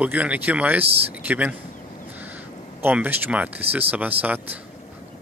Bugün 2 Mayıs 2015 Cumartesi sabah saat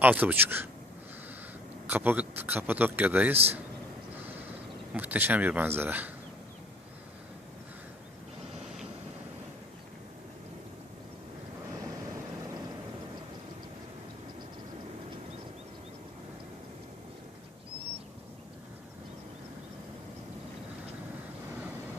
6.30. Kapa Kapadokya'dayız. Muhteşem bir manzara.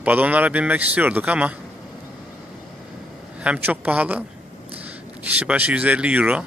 Balonlara binmek istiyorduk ama hem çok pahalı kişi başı 150 euro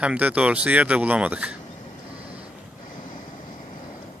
hem de doğrusu yerde bulamadık.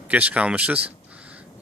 Geç kalmışız.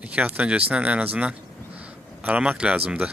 İki hafta öncesinden en azından aramak lazımdı.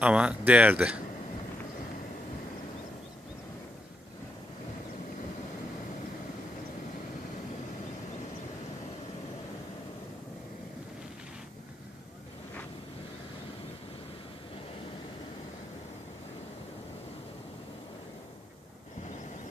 Ama değerdi.